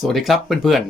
สวัสดีครับเพื่อน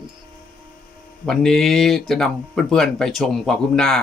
ๆ วันนี้จะนำเพื่อนๆไปชมความคืบหน้า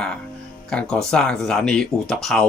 การก่อสร้างสถานีอุตภเปา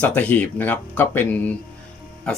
สัตหีบนะครับ ก็เป็น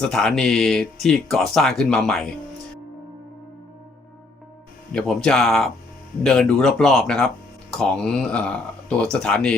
สถานีที่ก่อสร้างขึ้นมาใหม่ เดี๋ยวผมจะเดินดูรอบๆนะครับของอตัวสถานี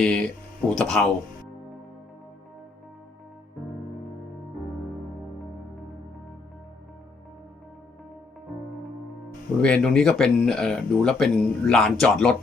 อุตภเปา บริเวณตรงนี้ก็เป็นดูแล้วเป็นลานจอดรถ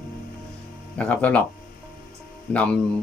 นะครับสำหรับน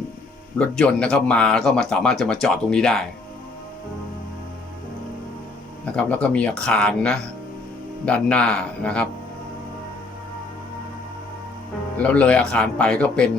ำรถยนต์นะครับมาแล้วก็มาสามารถจะมาจอดตรงนี้ได้นะครับ แล้วก็มีอาคารนะด้านหน้านะครับ แล้วเลยอาคารไปก็เป็น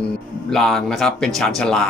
รางนะครับ เป็นชานชลา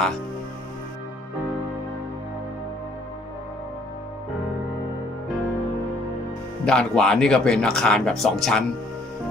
ด้านขวานี่ก็เป็นอาคารแบบสองชั้น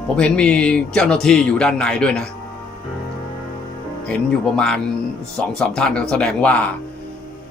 ผมเห็นมีเจ้าหน้าที่อยู่ด้านในด้วยนะ เห็นอยู่ประมาณสองสามท่านแสดงว่า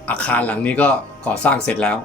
อาคารหลังนี้ก็ก่อสร้างเสร็จแล้ว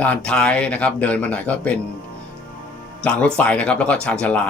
ด้านท้ายนะครับ เดินมาหน่อยก็เป็นรางรถไฟนะครับ แล้วก็ชานชาลา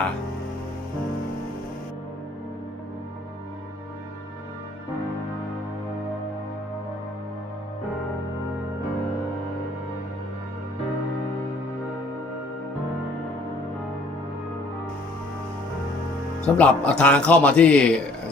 สำหรับทางเข้ามาที่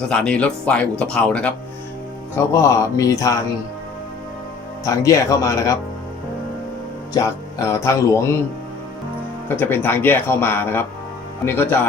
สถานีรถไฟอุตภเปานะครับเขาก็มีทางทางแยกเข้ามานะครับ จากทางหลวง ก็จะเป็นทางแยกเข้ามานะครับ อันนี้ก็จะ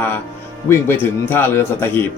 วิ่งไปถึงท่าเรือสัตหีบ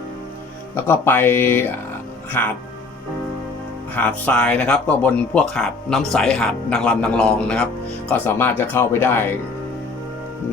แล้วก็ไปหาดหาดทรายนะครับ ก็บนพวกหาดน้ำใสหาดนางลำนางรองนะครับ ก็สามารถจะเข้าไปได้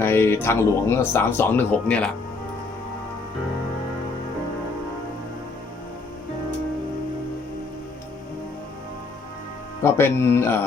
ในทางหลวง 3216 เนี่ยแหละ ก็เป็น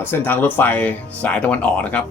เส้นทางรถไฟสายตะวันออกนะครับ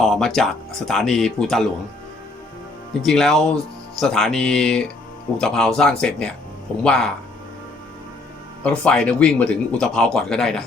ต่อมาจากสถานีภูตาหลวง จริงๆแล้วสถานีอุตภเปาสร้างเสร็จเนี่ย ผมว่ารถไฟเนี่ยวิ่งมาถึงอุตภเปาก่อนก็ได้นะ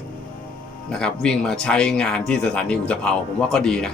นะครับ วิ่งมาใช้งานที่สถานีอุตภเปาผมว่าก็ดีนะ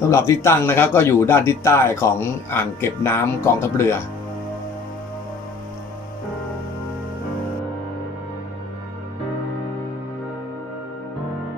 สำหรับที่ตั้งนะครับ ก็อยู่ด้านทิศใต้ของอ่างเก็บน้ำกองทัพเรือ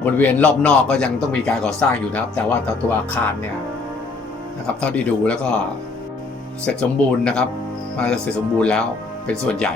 บริเวณรอบนอกก็ยังต้องมีการก่อสร้างอยู่นะครับ แต่ว่าตัวอาคารเนี่ยนะครับ เท่าที่ดูแล้วก็เสร็จสมบูรณ์นะครับมาจะเสร็จสมบูรณ์แล้วเป็นส่วนใหญ่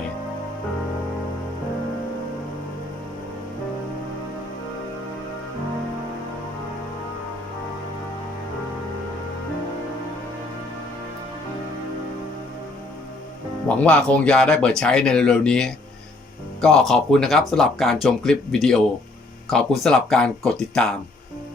หวังว่าคงจะได้เปิดใช้ในเร็วๆนี้ ก็ขอบคุณนะครับสำหรับการชมคลิปวิดีโอ ขอบคุณสำหรับการกดติดตาม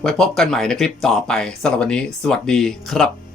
ไว้พบกันใหม่ในคลิปต่อไปสำหรับวันนี้ สวัสดีครับ